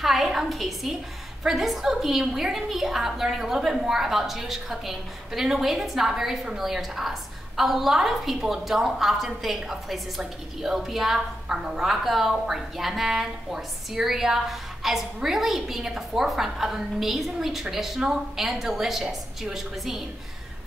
Hi, I'm Casey. For this game, we're going to be uh, learning a little bit more about Jewish cooking, but in a way that's not very familiar to us. A lot of people don't often think of places like Ethiopia or Morocco or Yemen or Syria as really being at the forefront of amazingly traditional and delicious Jewish cuisine.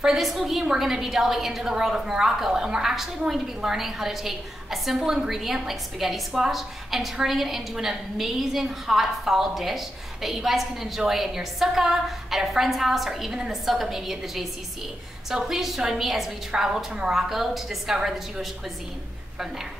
For this school game, we're going to be delving into the world of Morocco, and we're actually going to be learning how to take a simple ingredient like spaghetti squash and turning it into an amazing hot fall dish that you guys can enjoy in your sukkah, at a friend's house, or even in the sukkah maybe at the JCC. So please join me as we travel to Morocco to discover the Jewish cuisine from there.